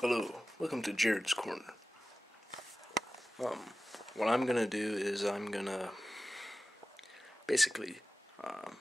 Hello, welcome to Jared's Corner. Um, what I'm gonna do is I'm gonna basically um,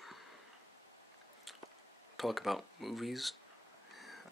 talk about movies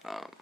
um,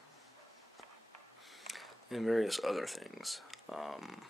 and various other things. Um,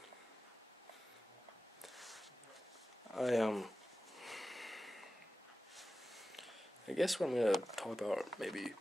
I um, I guess what I'm gonna talk about maybe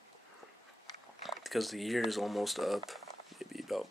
because the year is almost up, maybe about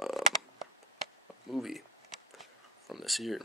um, a movie from this year.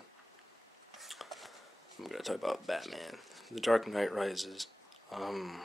I'm gonna talk about Batman, The Dark Knight Rises. Um,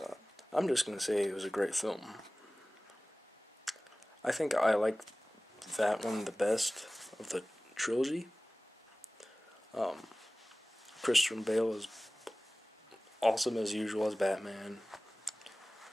uh, I'm just gonna say it was a great film. I think I like that one the best of the trilogy. Um, Christian Bale is awesome as usual as Batman,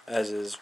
as is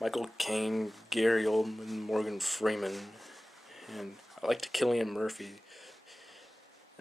Michael Caine, Gary Oldman, Morgan Freeman, and I like to Cillian Murphy.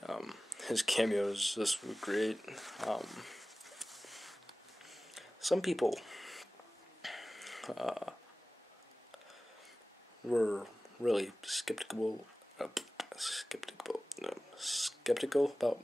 Um, his cameos just were great. Um, some people uh, were really skeptical, uh, skeptical, no, skeptical about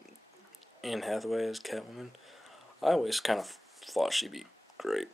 Anne Hathaway as Catwoman. I always kind of thought she'd be great.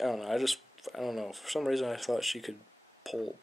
I don't know. I just I don't know. For some reason, I thought she could pull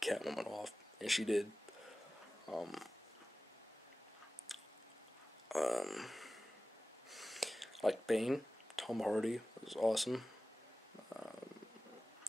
Catwoman off, and she did. Um, um, like Bane, Tom Hardy was awesome. Um,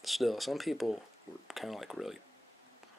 still, some people were kind of like really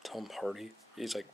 Tom Hardy. He's like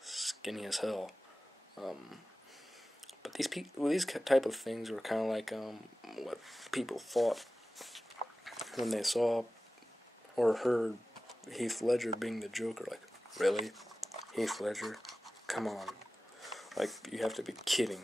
skinny as hell. Um, but these pe- well, these type of things were kind of like um, what people thought when they saw or heard Heath Ledger being the Joker. Like, really, Heath Ledger? Come on, like you have to be kidding.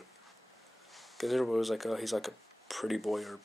Because everybody was like, oh, he's like a pretty boy or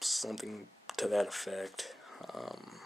something to that effect. Um,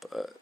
but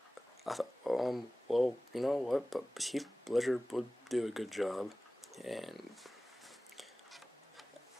I thought, um, well, you know what? But Heath Ledger would do a good job, and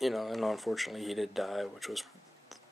you know, and unfortunately, he did die, which was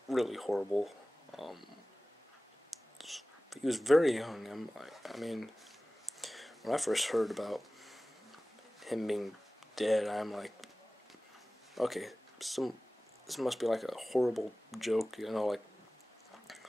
really horrible. Um, he was very young. I'm, like, I mean, when I first heard about him being dead, I'm like, okay, some this must be like a horrible joke, you know, like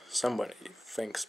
somebody thinks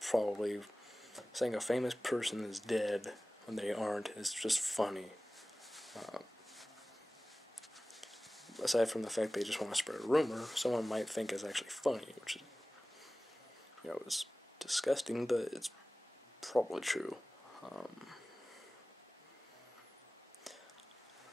probably saying a famous person is dead when they aren't is just funny. Um, aside from the fact they just want to spread a rumor, someone might think is actually funny, which is, you know, is disgusting, but it's probably true. Um,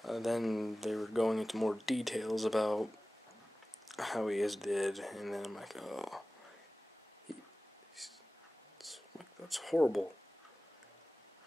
uh, then they were going into more details about how he is dead, and then I'm like, oh, he, that's horrible.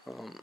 Um,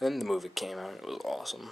then the movie came out, and it was awesome.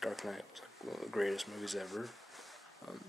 Dark Knight was like one of the greatest movies ever. Um,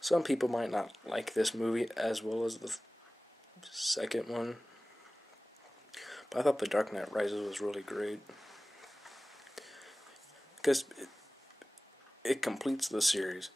some people might not like this movie as well as the second one, but I thought The Dark Knight Rises was really great because it, it completes the series.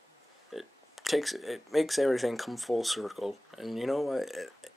Takes it makes everything come full circle, and you know what?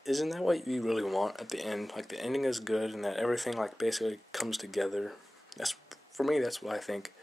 Isn't that what you really want at the end? Like the ending is good, and that everything like basically comes together. That's for me. That's what I think.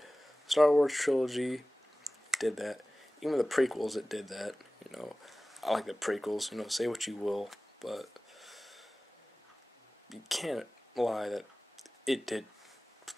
Star Wars trilogy did that. Even the prequels, it did that. You know, I like the prequels. You know, say what you will, but you can't lie that it did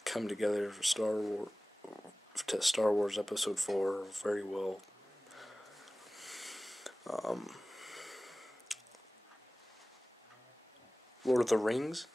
come together for Star Wars to Star Wars Episode Four very well. Um, Lord of the Rings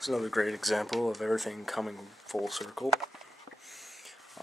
is another great example of everything coming full circle.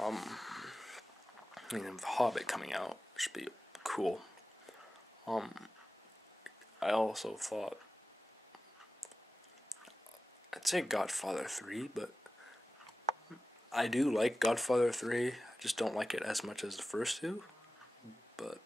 Um, I mean, The Hobbit coming out should be cool. Um, I also thought I'd say Godfather three, but I do like Godfather 3. I just don't like it as much as the first two. But.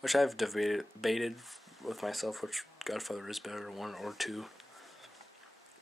Which I've debated, with myself which Godfather is better, 1 or 2.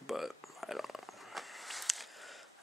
But, I don't know.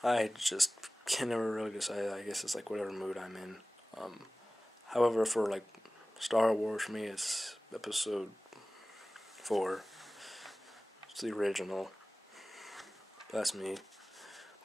I just can never really decide. I guess it's like whatever mood I'm in. Um, however, for like Star Wars, for me, it's Episode Four. It's the original. That's me.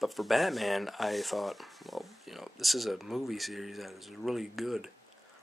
But for Batman, I thought, well, you know, this is a movie series that is really good.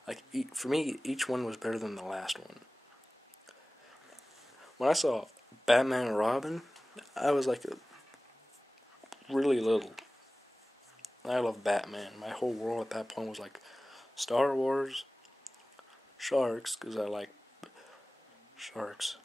Like for me, each one was better than the last one. When I saw Batman and Robin, I was like really little. I love Batman. My whole world at that point was like Star Wars, sharks, because I like sharks,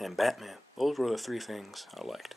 and Batman. Those were the three things I liked.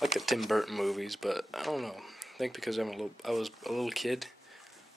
I like the Tim Burton movies, but I don't know. I think because I'm a little, I was a little kid,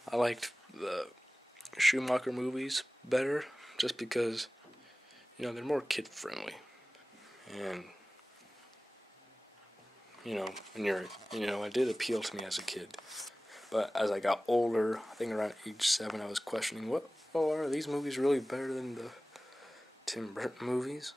I liked the Schumacher movies better, just because, you know, they're more kid friendly, and you know, when you're, you know, it did appeal to me as a kid. But as I got older, I think around age seven, I was questioning, what, oh, are these movies really better than the Tim Burton movies?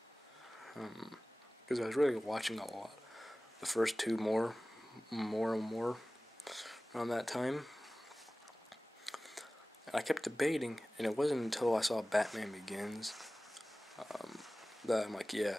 Because um, I was really watching a lot. The first two more, more and more around that time. I kept debating, and it wasn't until I saw Batman Begins um, that I'm like, yeah,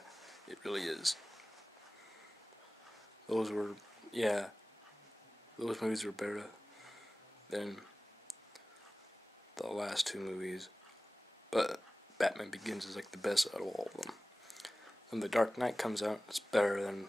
it really is. Those were, yeah, those movies were better than the last two movies. But Batman Begins is like the best out of all of them. When The Dark Knight comes out, it's better than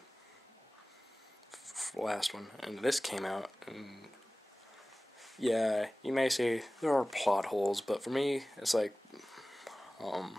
the last one. And this came out, and yeah, you may say there are plot holes, but for me, it's like, um,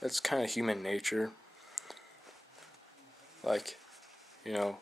it's kind of human nature. Like, you know,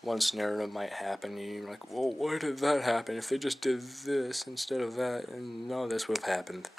one scenario might happen, and you're like, well, why did that happen? If they just did this instead of that, and of this would have happened.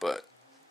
But,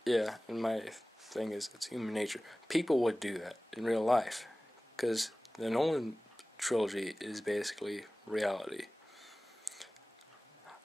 yeah, and my thing is, it's human nature. People would do that in real life, because the Nolan trilogy is basically reality.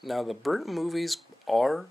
Now, the Burton movies are,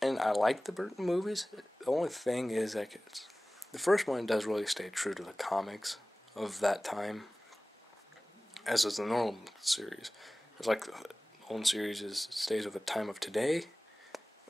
and I like the Burton movies. The only thing is that it's the first one does really stay true to the comics of that time, as is the normal series. It's like the Nolan series is stays with the time of today,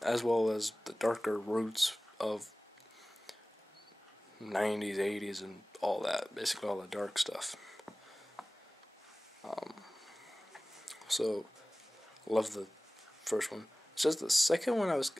as well as the darker roots of 90s, 80s, and all that. Basically, all the dark stuff. Um, so, love the first one. It's just the second one I was.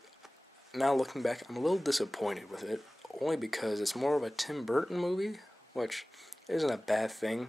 Now looking back, I'm a little disappointed with it only because it's more of a Tim Burton movie, which isn't a bad thing.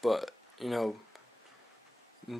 But, you know,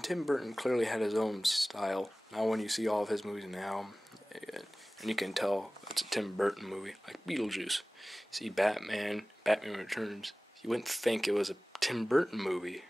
Tim Burton clearly had his own style. Now, when you see all of his movies now, and you can tell it's a Tim Burton movie, like Beetlejuice. You see Batman, Batman Returns. You wouldn't think it was a Tim Burton movie.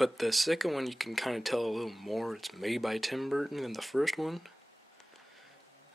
But the second one, you can kind of tell a little more. It's made by Tim Burton than the first one.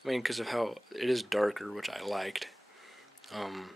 I mean, because of how it is darker, which I liked. Um,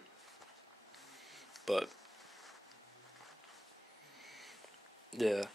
but yeah,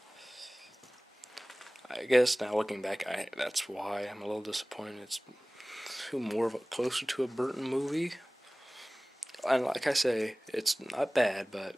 I guess now looking back, I that's why I'm a little disappointed. It's more of a closer to a Burton movie. And like I say, it's not bad, but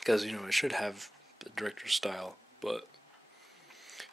because you know it should have the director's style, but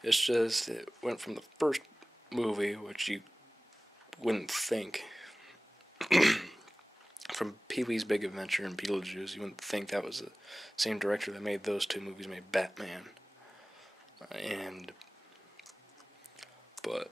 it's just it went from the first movie, which you wouldn't think from Pee Wee's Big Adventure and Beetlejuice, you wouldn't think that was the same director that made those two movies, made Batman. And, but,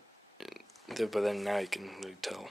but then now you can really tell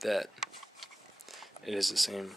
that it is the same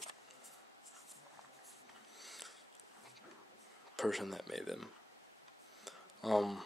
person that made them. Um,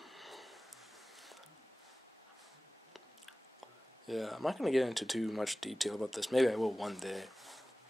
Yeah, I'm not going to get into too much detail about this. Maybe I will one day.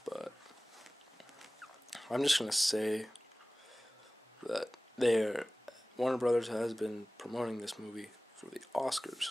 But I'm just going to say that there, Warner Brothers has been promoting this movie for the Oscars.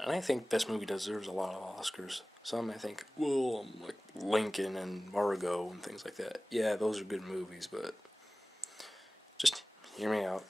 And I think this movie deserves a lot of Oscars. Some I think, well, um, like Lincoln and Argo and things like that. Yeah, those are good movies, but just hear me out.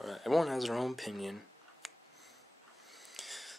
Alright, everyone has their own opinion.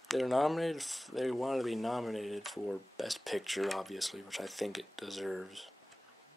they're nominated. They want to be nominated for Best Picture, obviously, which I think it deserves,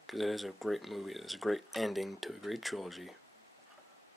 because it is a great movie. It is a great ending to a great trilogy.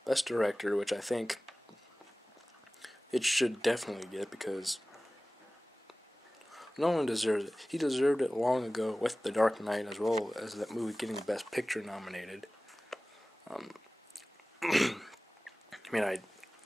Best Director, which I think it should definitely get because Nolan deserves it. He deserved it long ago with The Dark Knight as well as that movie getting Best Picture nominated. Um, I mean, I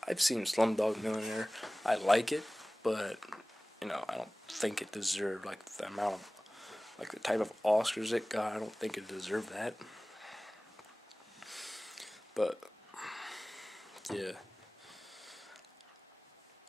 I've seen Slumdog Millionaire. I like it, but you know, I don't think it deserved like the amount of like the type of Oscars it got. I don't think it deserved that. But yeah,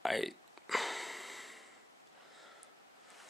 I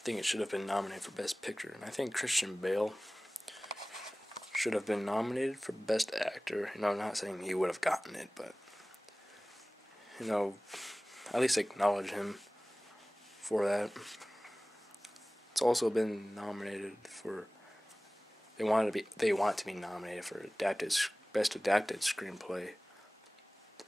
think it should have been nominated for Best Picture, and I think Christian Bale should have been nominated for Best Actor. You know, I'm not saying he would have gotten it, but you know, at least acknowledge him for that. It's also been nominated for. They wanted to be. They want to be nominated for adapted best adapted screenplay.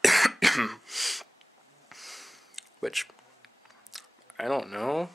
Which I don't know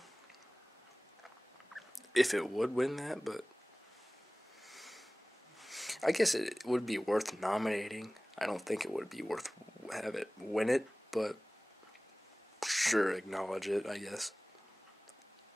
if it would win that, but I guess it would be worth nominating. I don't think it would be worth have it win it, but sure acknowledge it, I guess.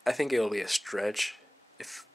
I think it'll be a stretch if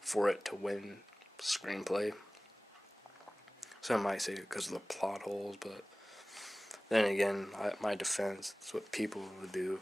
for it to win screenplay. Some might say because of the plot holes, but then again, I, my defense, it's what people would do,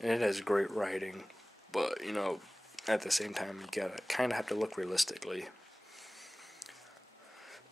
and it has great writing, but you know, at the same time, you gotta kind of have to look realistically.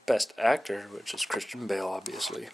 Best actor, which is Christian Bale, obviously,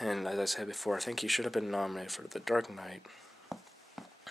and as I said before, I think he should have been nominated for The Dark Knight,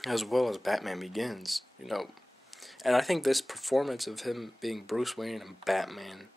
as well as Batman Begins. You know, and I think this performance of him being Bruce Wayne and Batman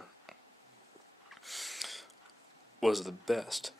was the best.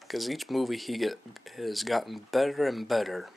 Because each movie he get has gotten better and better,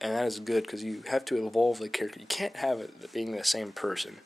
and that is good because you have to evolve the character. You can't have it being the same person,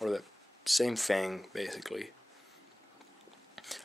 or the same thing basically.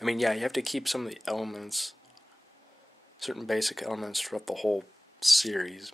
I mean, yeah, you have to keep some of the elements, certain basic elements throughout the whole series,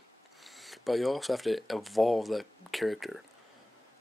but you also have to evolve the character.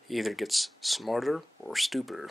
He either gets smarter or stupider.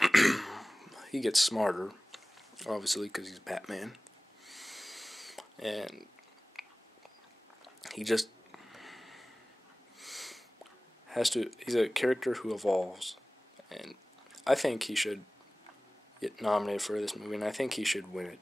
he gets smarter, obviously, because he's Batman. And he just has to. He's a character who evolves. And I think he should get nominated for this movie, and I think he should win it.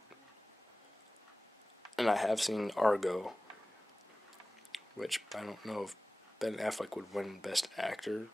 And I have seen Argo, which I don't know if Ben Affleck would win Best Actor.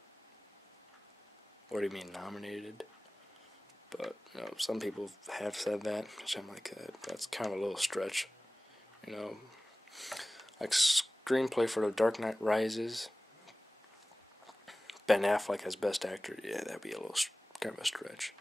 Or do you mean nominated? But you know, some people have said that, which I'm like, uh, that's kind of a little stretch. You know, like screenplay for The Dark Knight Rises. Ben Affleck as Best Actor. Yeah, that'd be a little kind of a stretch.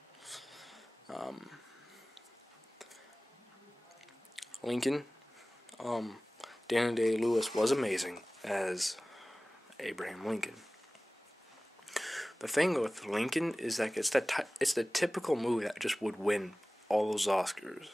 Um, Lincoln. Um, Daniel Day Lewis was amazing as Abraham Lincoln. The thing with Lincoln is that it's that it's the typical movie that just would win all those Oscars.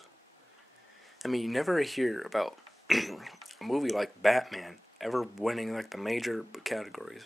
I mean, you never hear about a movie like Batman ever winning like the major categories.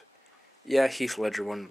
Yeah, Heath Ledger won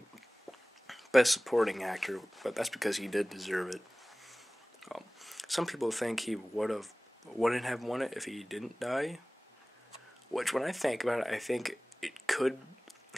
Best Supporting Actor, but that's because he did deserve it. Um, some people think he would have wouldn't have won it if he didn't die. Which, when I think about it, I think it could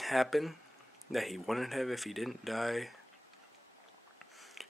happen that he wouldn't have if he didn't die.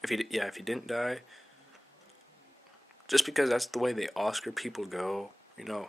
If he yeah, if he didn't die. Just because that's the way the Oscar people go, you know.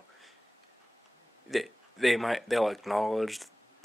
They they might they'll acknowledge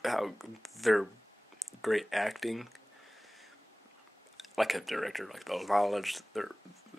how their great acting. Like a director like they'll acknowledge their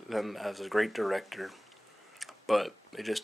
them as a great director but they just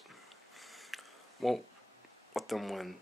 won't let them win.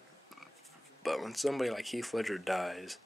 But when somebody like Heath Ledger dies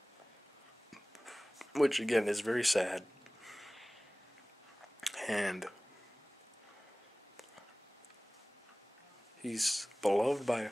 which again is very sad and he's beloved by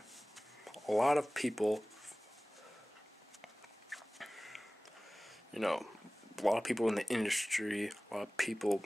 a lot of people, you know, a lot of people in the industry, a lot of people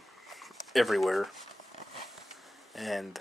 everywhere, and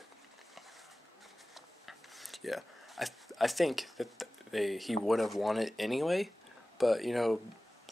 Yeah, I I think that they he would have won it anyway, but you know,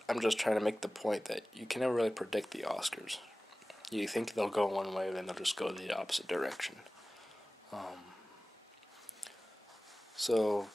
I'm just trying to make the point that you can never really predict the Oscars. You think they'll go one way, then they'll just go the opposite direction. Um, so,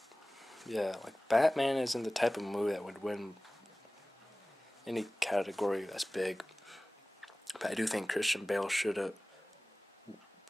yeah, like Batman isn't the type of movie that would win any category that's big. But I do think Christian Bale should have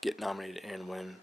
get nominated and win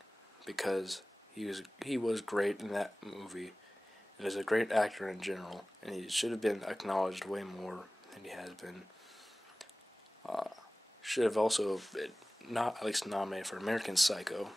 because he was he was great in that movie and is a great actor in general and he should have been acknowledged way more than he has been. Uh, should have also been not at least nominated for American Psycho.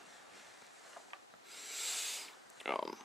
Um,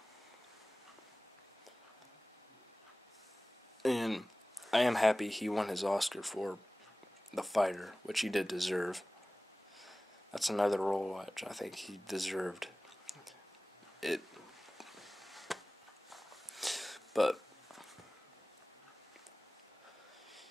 and I am happy he won his Oscar for The Fighter, which he did deserve. That's another role which I think he deserved. It, but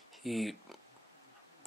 he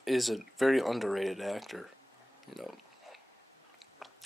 is a very underrated actor, you know,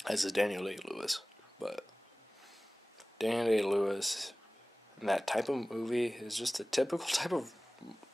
as is Daniel Day Lewis. But Daniel Day Lewis and that type of movie is just a typical type of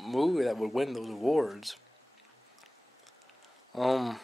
movie that would win those awards. Um.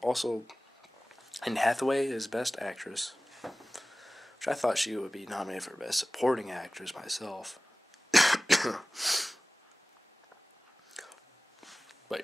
Also, Anne Hathaway is Best Actress, which I thought she would be nominated for Best Supporting Actress myself. but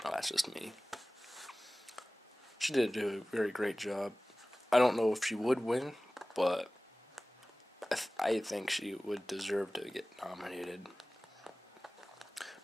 no, that's just me. She did do a very great job. I don't know if she would win, but I, th- I think she would deserve to get nominated.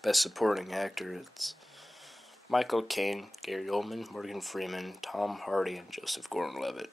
Best Supporting Actor, it's Michael Caine, Gary Oldman, Morgan Freeman, Tom Hardy, and Joseph Gordon-Levitt.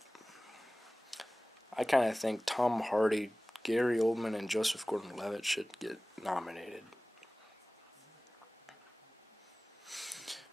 I kind of think Tom Hardy, Gary Oldman, and Joseph Gordon-Levitt should get nominated.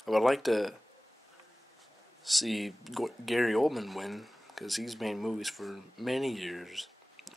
I would like to see Gary Oldman win because he's made movies for many years,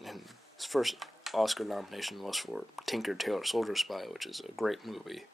and his first Oscar nomination was for Tinker Tailor Soldier Spy, which is a great movie.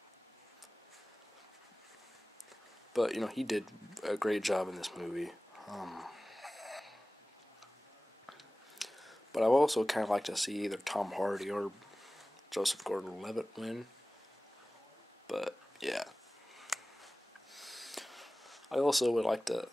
But you know he did a great job in this movie. Um, but I would also kind of like to see either Tom Hardy or Joseph Gordon-Levitt win. But yeah. I also would like to,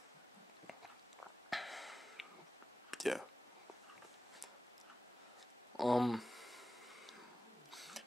yeah. Um,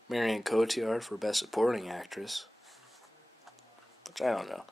Marion Cotillard for Best Supporting Actress, which I don't know.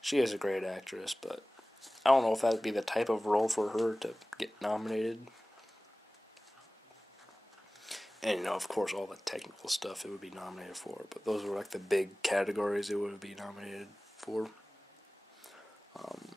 She is a great actress, but I don't know if that would be the type of role for her to get nominated. And you know, of course, all the technical stuff it would be nominated for, but those were like the big categories it would be nominated for. Um,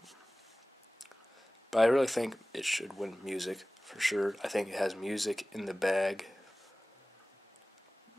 but I really think it should win music for sure. I think it has music in the bag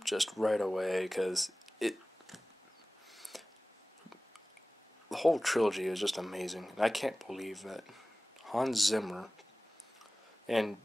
just right away because it the whole trilogy is just amazing. And I can't believe that Hans Zimmer and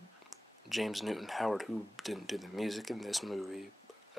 James Newton Howard, who didn't do the music in this movie,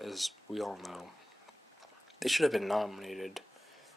as we all know, they should have been nominated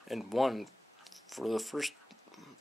and won for the first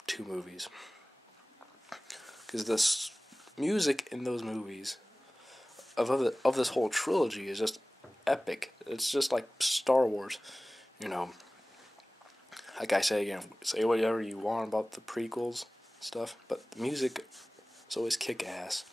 two movies. Because this music in those movies of of, the, of this whole trilogy is just epic. It's just like Star Wars, you know. Like I say again, say whatever you want about the prequels stuff, but the music is always kick ass.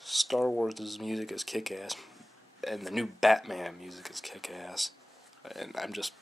Star Wars' music is kick ass, and the new Batman music is kick ass, and I'm just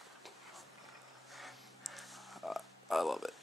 uh, I love it.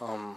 Um,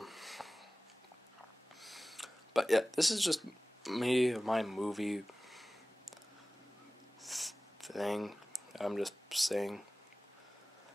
but yeah, this is just me, my movie thing. I'm just saying.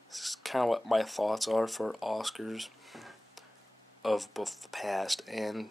This is kind of what my thoughts are for Oscars of both the past and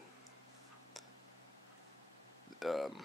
um,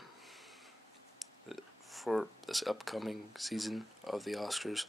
for this upcoming season of the Oscars.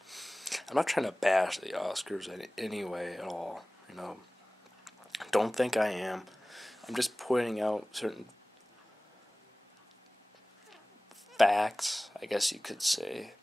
I'm not trying to bash the Oscars in any way at all, you know. Don't think I am. I'm just pointing out certain facts, I guess you could say,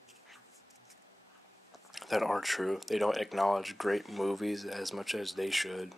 that are true. They don't acknowledge great movies as much as they should.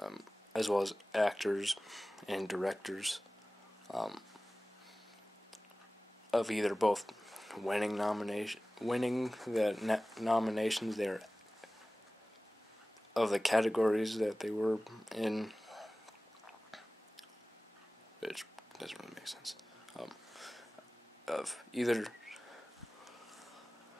Um, as well as actors and directors um, of either both winning nomination, winning the na- nominations there of the categories that they were in, which doesn't really make sense. Um, of either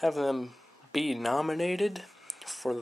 have them be nominated for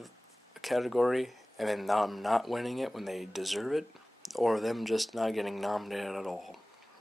a category and then them not winning it when they deserve it, or them just not getting nominated at all,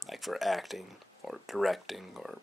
like for acting or directing or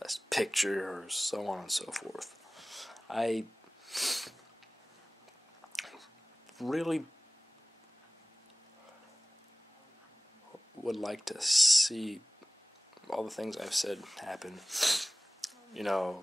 best picture or so on and so forth. I really would like to see all the things I've said happen. You know,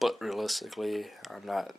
but realistically, I'm not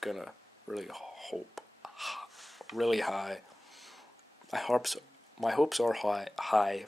gonna really hope really high. My hopes, my hopes are high, high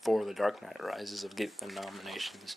for The Dark Knight Rises of getting the nominations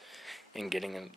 and getting in,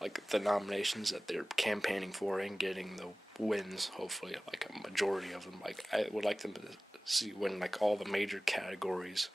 like the nominations that they're campaigning for and getting the wins. Hopefully, like a majority of them. Like I would like them to see win like all the major categories.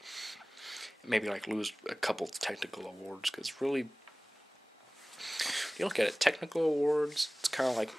Maybe like lose a couple technical awards because really, you look at it, technical awards. It's kind of like,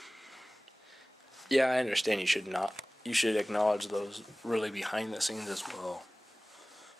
yeah, I understand you should not you should acknowledge those really behind the scenes as well.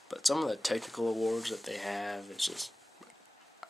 But some of the technical awards that they have, it's just,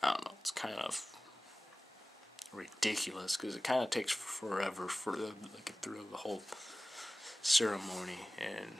I don't know, it's kind of ridiculous because it kind of takes forever for them to get through the whole ceremony and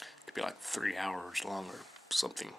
it could be like three hours long or something.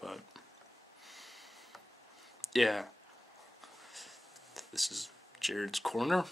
But yeah, this is Jared's Corner.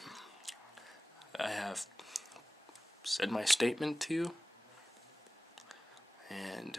I have said my statement to you. And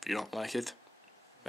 if you don't like it,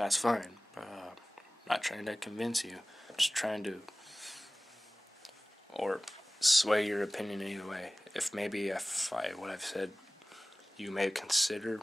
that's fine. Uh, I'm not trying to convince you. I'm just trying to, or sway your opinion either way. If maybe if I what I've said, you may consider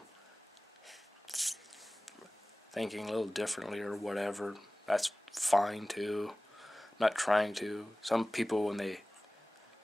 thinking a little differently or whatever. That's fine too not trying to. Some people, when they,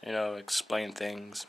you know, explain things,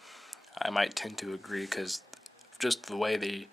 I might tend to agree because just the way they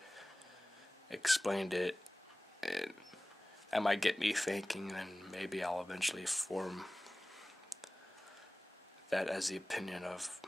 explained it, it, that might get me thinking, and maybe I'll eventually form that as the opinion of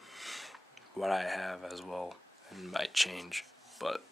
what I have as well, and might change. But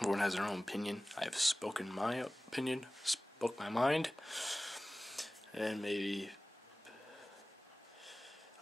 everyone has their own opinion. I've spoken my opinion, spoke my mind, and maybe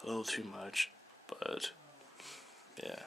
a little too much, but yeah.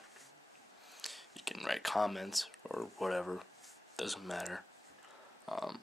You can write comments or whatever, doesn't matter. Um,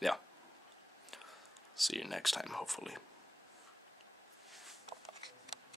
yeah. See you next time, hopefully.